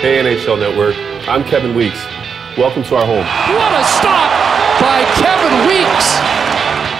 Hey, NHL Network. I'm Kevin Weekes. Welcome to our home. What a stop by Kevin Weekes!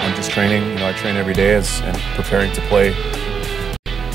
I'm just training. You know, I train every day as, and preparing to play.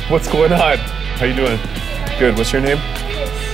What's going on? How you doing? Good. What's your name?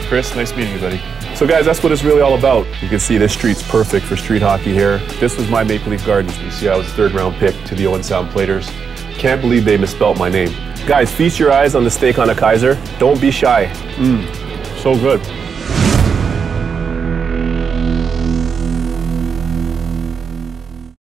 Chris. Nice meeting you, buddy. So, guys, that's what it's really all about. You can see this street's perfect for street hockey here. This was my Maple Leaf Gardens. You see, I was third round pick to the Owen Sound Platers. Can't believe they misspelt my name. Guys, feast your eyes on the steak on a Kaiser. Don't be shy. Mmm, so good.